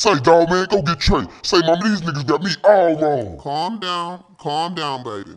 Say, dog, man, go get Trey. Say, mama, these niggas got me all wrong. Calm down, calm down, baby.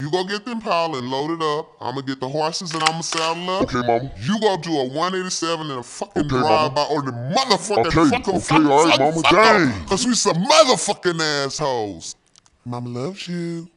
You go get them pile and load it up. I'm gonna get the horses and I'm gonna saddle up. Okay, mama. You go do a 187 and a fucking Okay, drive mama. by or the motherfucking Okay, fucking okay, fucking all right, fucking mama, fuck dang. Cause we some motherfucking assholes. Mama loves you.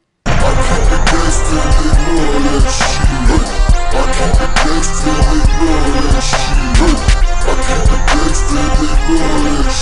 Keep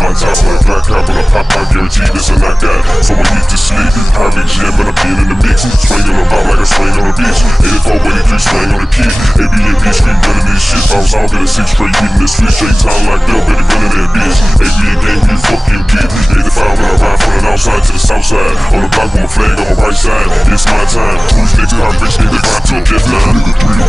top. Like black cap when I pop, I guarantee this and like that. So I used to sleep, hardly jam, but I'm being in the mix. Swinging about like a swing on a beach. 84, 83, swing on the key. ABAB scream better than shit. Bounce out in a six straight, hitting this switch, straight time like Bill, better better than bitch. ABA game, you fucking get. 85 when I ride from the outside to the south side. On the block with my flag on my right side. It's my time. Who's next? I'm rich, nigga, drop to get nine. Nigga, three to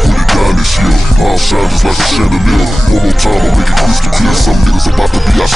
put it down this year. All shine just like a chandelier.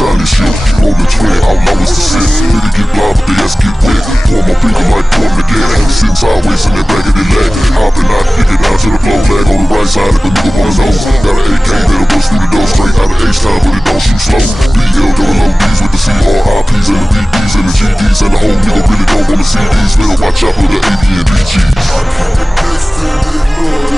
Outshine this year. Rolling twin, outlaw is the sin. Nigga get blind, but they ass get wet. Pour my finger like pouring again. Sitting sideways in that back of their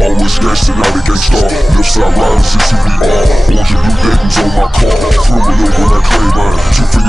Always gangsta, now they gangstar Left side riders, it's who we are Orange and blue Dayton's on my car claymine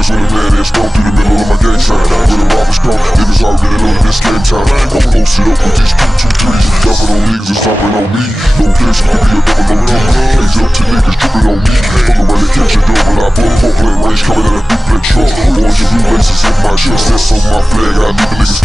On the man that's gone through the middle of my gang sign. Where the robbers come, niggas already know that it's game time. I'm posted up with these two, two, threes Dumping on niggas and stomping on me. No place to be a double no D Hands up to niggas dripping on me. Fuck around and catch a double I blow Four plane range coming in a big black truck Orange and blue laces in my chest? That's on my flag, I leave a nigga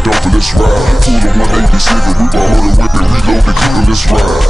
it down for let's ride Pull the 180 cigarette, we gon' hold a whip and reload the clip and let's ride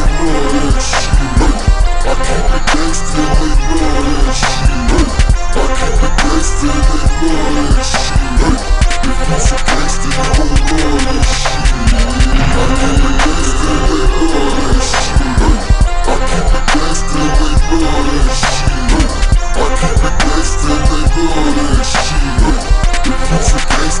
Straight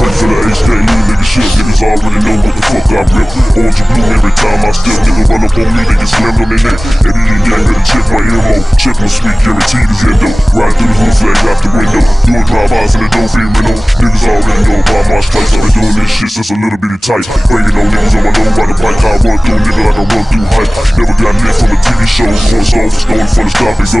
for the H, shit Niggas already know what the fuck I rip Orange and blue every time I step Nigga run up on me, they get slammed on their neck. Eddie and Yang better check my ammo Check my sweet, guaranteed is endo Ride through the hood, flag out the window. Doing drive-bys and it don't feel rental. Niggas already know about my stripes I've been doing this shit since a little bitty tight. Banging on niggas on my low ride a bike I run through nigga like I run through hype. Never got lit from a TV show Going stone for stone for the stop and go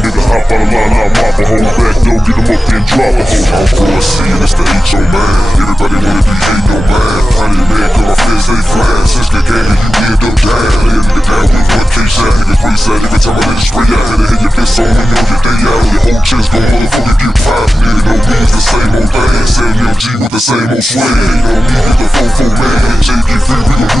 Nigga hop on the line, I mop a hole back Door, get them up then drop a hole I'm for a C and it's the H.O. man. Everybody wanna be ain't no man Honey man, cause my friends they flash Since the game and you end up dying a nigga down with one case shot Niggas out every time I let it spray out Better hit your fist on you on your day out Your whole chest gon' motherfucker get fired Nigga know me is the same old thing your G with the same old swag You know me, get the 4-4 man JD free, we gon' do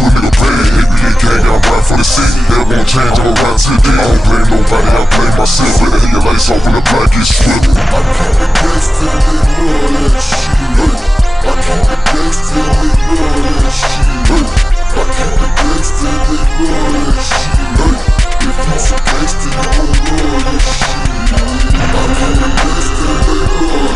a nigga bad ABA gang, I ride for the city That won't change, I'ma ride till then I don't blame nobody, I blame myself Better hit your lights off when the block gets swift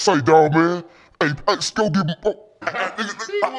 Say, dog, man. Hey, hey, let's go get. Oh. Nigga, nigga,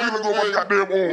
nigga, go my goddamn arm.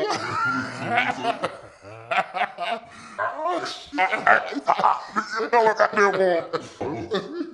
Hell, I goddamn arm.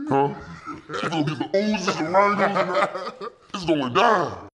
Huh? You gonna get the oozes, the rhinos, and. It's going down.